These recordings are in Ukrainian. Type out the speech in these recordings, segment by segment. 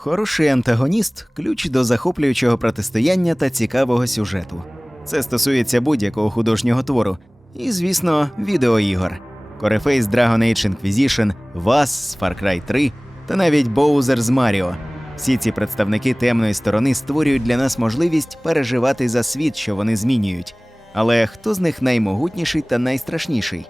Хороший антагоніст ключ до захоплюючого протистояння та цікавого сюжету. Це стосується будь-якого художнього твору, і, звісно, відеоігор. Корифей з Dragon Age Inquisition, Вас з Far Cry 3 та навіть Боузер з Маріо. Всі ці представники темної сторони створюють для нас можливість переживати за світ, що вони змінюють. Але хто з них наймогутніший та найстрашніший?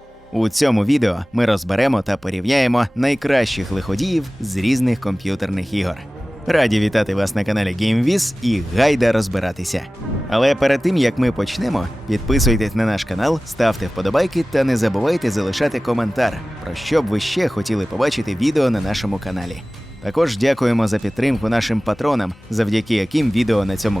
У цьому відео ми розберемо та порівняємо найкращих лиходіїв з різних комп'ютерних ігор. Раді вітати вас на каналі GameViz і гайда розбиратися. Але перед тим як ми почнемо, підписуйтесь на наш канал, ставте вподобайки та не забувайте залишати коментар, про що б ви ще хотіли побачити відео на нашому каналі. Також дякуємо за підтримку нашим патронам, завдяки яким відео на цьому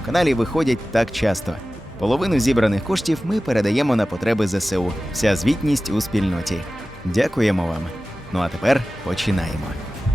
каналі виходять так часто. Половину зібраних коштів ми передаємо на потреби ЗСУ. Вся звітність у спільноті. Дякуємо вам. Ну а тепер починаємо.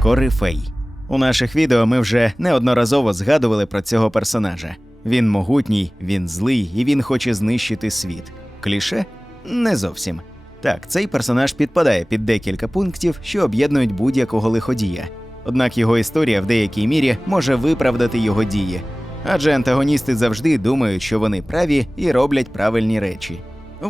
Корифей. У наших відео ми вже неодноразово згадували про цього персонажа. Він могутній, він злий і він хоче знищити світ. Кліше? Не зовсім. Так, цей персонаж підпадає під декілька пунктів, що об'єднують будь-якого лиходія. Однак його історія в деякій мірі може виправдати його дії, адже антагоністи завжди думають, що вони праві і роблять правильні речі. В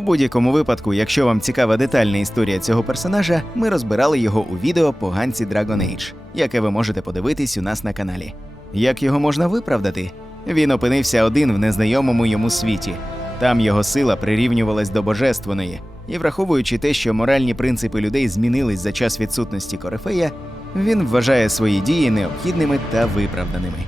будь-якому випадку, якщо вам цікава детальна історія цього персонажа, ми розбирали його у відео Поганці Dragon Age, яке ви можете подивитись у нас на каналі. Як його можна виправдати? Він опинився один в незнайомому йому світі. Там його сила прирівнювалась до божественної, і враховуючи те, що моральні принципи людей змінились за час відсутності Корифея, він вважає свої дії необхідними та виправданими.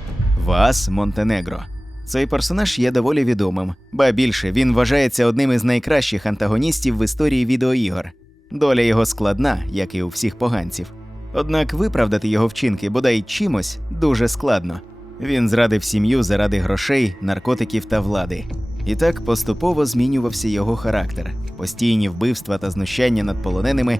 Вас Монтенегро. Цей персонаж є доволі відомим, ба більше він вважається одним із найкращих антагоністів в історії відеоігор. Доля його складна, як і у всіх поганців. Однак виправдати його вчинки бодай чимось дуже складно. Він зрадив сім'ю заради грошей, наркотиків та влади. І так поступово змінювався його характер. Постійні вбивства та знущання над полоненими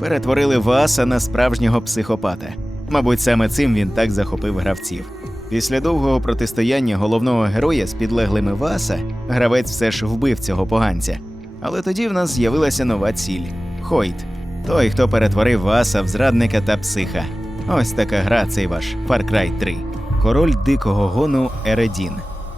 перетворили Вааса на справжнього психопата. Мабуть, саме цим він так захопив гравців. Після довгого протистояння головного героя з підлеглими Вааса гравець все ж вбив цього поганця. Але тоді в нас з'явилася нова ціль Хойт. Той, хто перетворив Вааса в зрадника та психа. Ось така гра цей ваш Far Cry 3. Король дикого гону Ередін.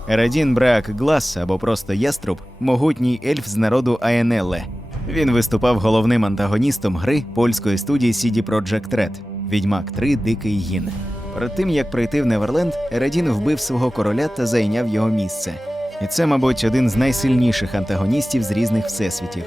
Ередін Браак Глас або просто Яструб могутній ельф з народу Аенелле. Він виступав головним антагоністом гри польської студії CD Projekt Red Відьмак 3 Дикий гін. Перед тим як прийти в Неверленд, Ередін вбив свого короля та зайняв його місце. І це, мабуть, один з найсильніших антагоністів з різних всесвітів.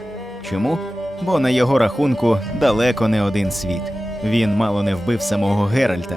Чому? Бо на його рахунку далеко не один світ. Він мало не вбив самого Геральта.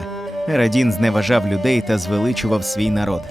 Ередін зневажав людей та звеличував свій народ.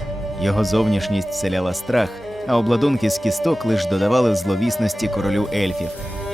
Його зовнішність вселяла страх, а обладунки з кісток лиш додавали зловісності королю ельфів.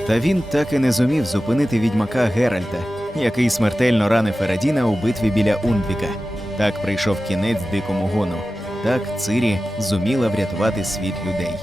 Та він так і не зумів зупинити відьмака Геральта, який смертельно ранив Ередіна у битві біля Ундвіка. Так прийшов кінець дикому гону. Так Цирі зуміла врятувати світ людей.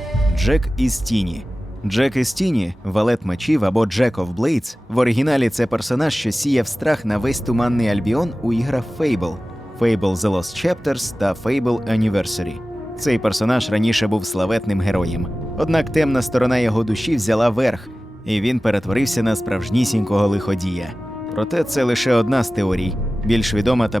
Джек із Тіні. Джек із Тіні, валет мечів або Джек of Blades, в оригіналі це персонаж, що сіяв страх на весь туманний Альбіон у іграх Fable, Fable The Lost Chapters та Fable Anniversary. Цей персонаж раніше був славетним героєм. Однак темна сторона його душі взяла верх, і він перетворився на справжнісінького лиходія. Проте це лише одна з теорій. Більш відома та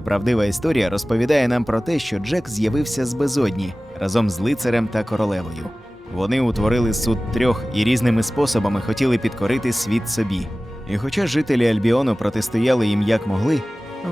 правдива історія розповідає нам про те, що Джек з'явився з безодні разом з лицарем та королевою. Вони утворили суд трьох і різними способами хотіли підкорити світ собі. І хоча жителі Альбіону протистояли їм як могли,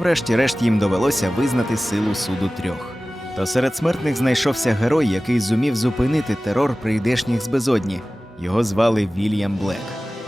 врешті-решт їм довелося визнати силу суду трьох. То серед смертних знайшовся герой, який зумів зупинити терор прийдешніх з безодні. Його звали Вільям Блек.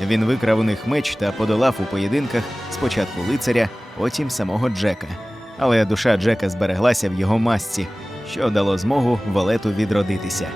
Він викрав у них меч та подолав у поєдинках спочатку лицаря, потім самого Джека. Але душа Джека збереглася в його масці, що дало змогу валету відродитися.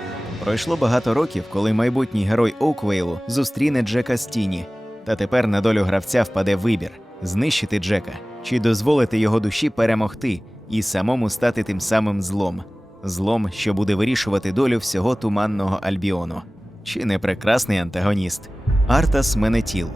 Пройшло багато років, коли майбутній герой Оуквейлу зустріне Джека Стіні. Та тепер на долю гравця впаде вибір знищити Джека чи дозволити його душі перемогти і самому стати тим самим злом. Злом, що буде вирішувати долю всього туманного Альбіону. Чи не прекрасний антагоніст? Артас Менетіл.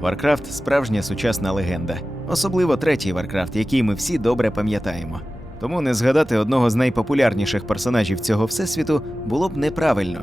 Варкрафт справжня сучасна легенда, особливо третій Варкрафт, який ми всі добре пам'ятаємо. Тому не згадати одного з найпопулярніших персонажів цього всесвіту було б неправильно.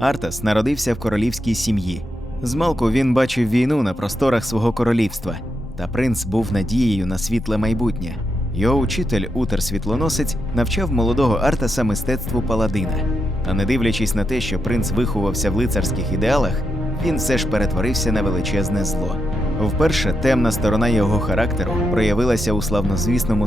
Артас народився в королівській сім'ї. Змалку він бачив війну на просторах свого королівства, та принц був надією на світле майбутнє. Його учитель Утер Світлоносець навчав молодого Артаса мистецтву паладина. Та не дивлячись на те, що принц виховався в лицарських ідеалах, він все ж перетворився на величезне зло. Вперше темна сторона його характеру проявилася у славнозвісному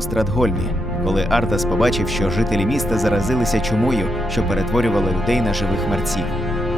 Стратгольмі, коли Артас побачив, що жителі міста заразилися чумою, що перетворювала людей на живих мерців.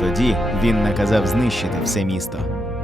Тоді він наказав знищити все місто.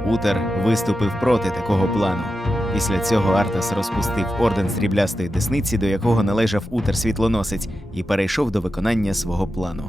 Утер виступив проти такого плану. Після цього Артас розпустив орден сріблястої десниці, до якого належав Утер Світлоносець, і перейшов до виконання свого плану.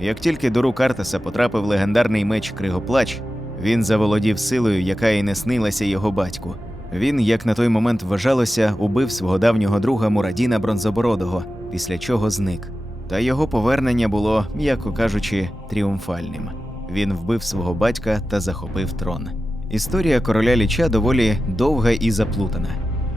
Як тільки до рук Артаса потрапив легендарний меч Кригоплач, він заволодів силою, яка і не снилася його батьку. Він, як на той момент вважалося, убив свого давнього друга Мурадіна Бронзобородого, після чого зник. Та його повернення було, м'яко кажучи, тріумфальним. Він вбив свого батька та захопив трон. Історія короля Ліча доволі довга і заплутана.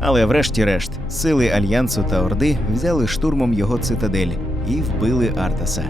Але врешті-решт, сили Альянсу та Орди взяли штурмом його цитадель і вбили Артаса.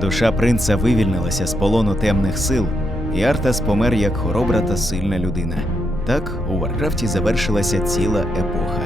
Душа принца вивільнилася з полону темних сил, і Артас помер як хоробра та сильна людина. Так у Варкрафті завершилася ціла епоха.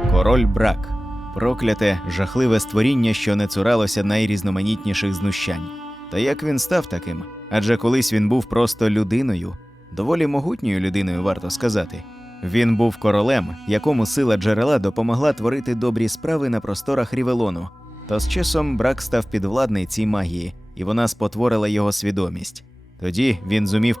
Король Брак прокляте, жахливе створіння, що не цуралося найрізноманітніших знущань. Та як він став таким? Адже колись він був просто людиною, доволі могутньою людиною, варто сказати. Він був королем, якому сила джерела допомогла творити добрі справи на просторах Рівелону. Та з часом брак став підвладний цій магії, і вона спотворила його свідомість. Тоді він зумів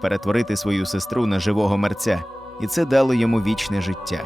перетворити свою сестру на живого мерця, і це дало йому вічне життя.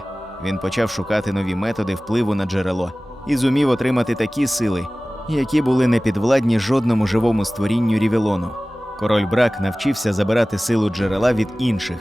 Він почав шукати нові методи впливу на джерело і зумів отримати такі сили, які були не підвладні жодному живому створінню Рівелону. Король брак навчився забирати силу джерела від інших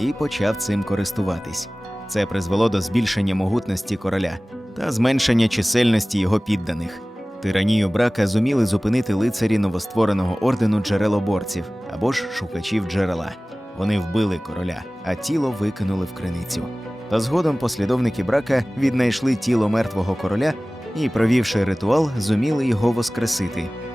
і почав цим користуватись. Це призвело до збільшення могутності короля та зменшення чисельності його підданих. Тиранію брака зуміли зупинити лицарі новоствореного ордену джерелоборців або ж шукачів джерела. Вони вбили короля, а тіло викинули в криницю. Та згодом послідовники брака віднайшли тіло мертвого короля і, провівши ритуал, зуміли його воскресити.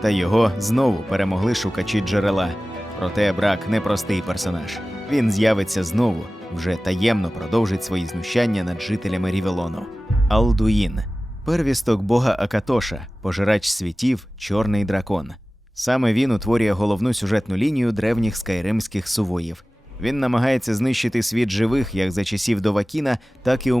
Та його знову перемогли шукачі джерела. Проте брак непростий персонаж. Він з'явиться знову, вже таємно продовжить свої знущання над жителями Рівелону. Алдуїн первісток бога Акатоша, пожирач світів, чорний дракон. Саме він утворює головну сюжетну лінію древніх скайримських сувоїв. Він намагається знищити світ живих як за часів Довакіна, так і у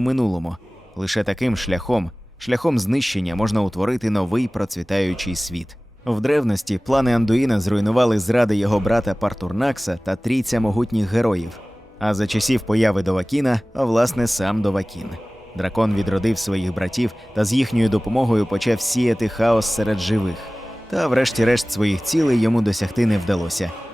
минулому. Лише таким шляхом, шляхом знищення, можна утворити новий процвітаючий світ. В древності плани Андуїна зруйнували зради його брата Партурнакса та трійця могутніх героїв. А за часів появи Довакіна, а власне сам Довакін. Дракон відродив своїх братів та з їхньою допомогою почав сіяти хаос серед живих. Та, врешті-решт, своїх цілей йому досягти не вдалося,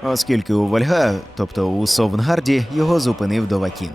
оскільки у Вольга, тобто у Совнгарді, його зупинив Довакін.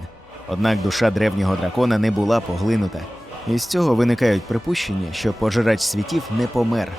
Однак душа древнього дракона не була поглинута. І з цього виникають припущення, що пожирач світів не помер.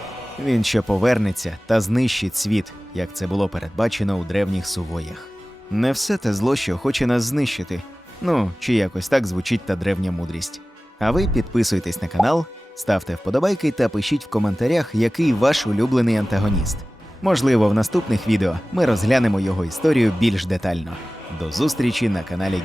Він ще повернеться та знищить світ, як це було передбачено у древніх сувоях. Не все те зло, що хоче нас знищити. Ну, чи якось так звучить та древня мудрість. А ви підписуйтесь на канал, ставте вподобайки та пишіть в коментарях, який ваш улюблений антагоніст. Можливо, в наступних відео ми розглянемо його історію більш детально. До зустрічі на каналі